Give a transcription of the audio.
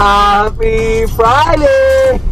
Happy Friday!